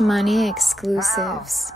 Money exclusives.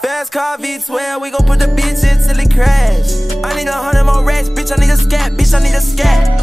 Fast car V12, we gon' put the bitch in till it crash. I need a hundred more racks, bitch. I need a scat, bitch. I need a scat.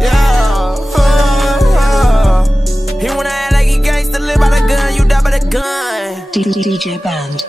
Yeah. Uh, uh. He wanna act like he gangsta, live by the gun, you die by the gun. DJ Band.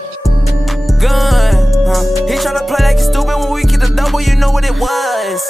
Gun. Uh. He tryna play like he's stupid when we get the double, you know what it was.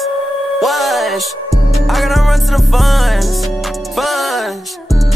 Was. Run to the funds. Funds.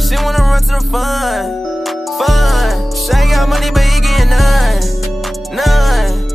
She wanna run to the fun. Fun. She ain't got money, but he getting none. None.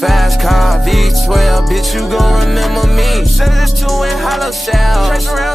Fast car, V12, bitch, you gon' remember me. Said this two in hollow shells.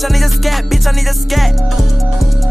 Bitch, I need a scat, bitch, I need a scat.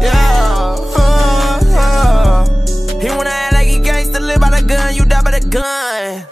Yeah. Uh, uh. He wanna act like he gangsta, live by the gun, you die by the gun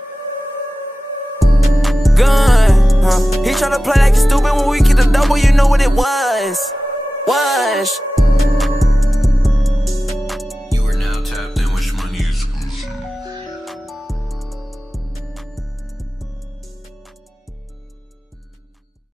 gun. Huh? He tryna play like he's stupid when we get the double, you know what it was. Was.